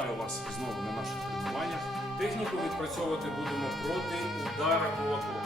Вітаю вас знову на наших тренуваннях. Техніку відпрацьовувати будемо проти удара кулаком.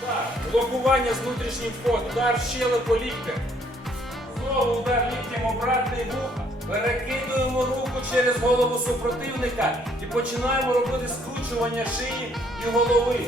Так, блокування з внутрішнім входом. Удар щелепо ліктем. Знову удар ліктем обратний вуха. Перекидуємо руку через голову супротивника і починаємо робити скручування шиї і голови.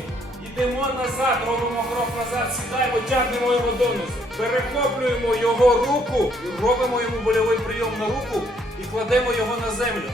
Йдемо назад, робимо назад, сідаємо, тягнемо його донизу. Перехоплюємо його руку, робимо йому больовий прийом на руку і кладемо його на землю.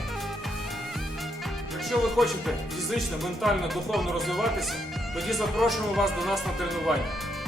Якщо ви хочете фізично, ментально, духовно розвиватися, тоді запрошуємо вас до нас на тренування.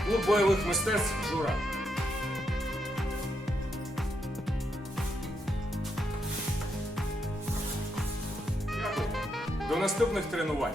Клуб бойових мистецтв Жура. Дякую. До наступних тренувань.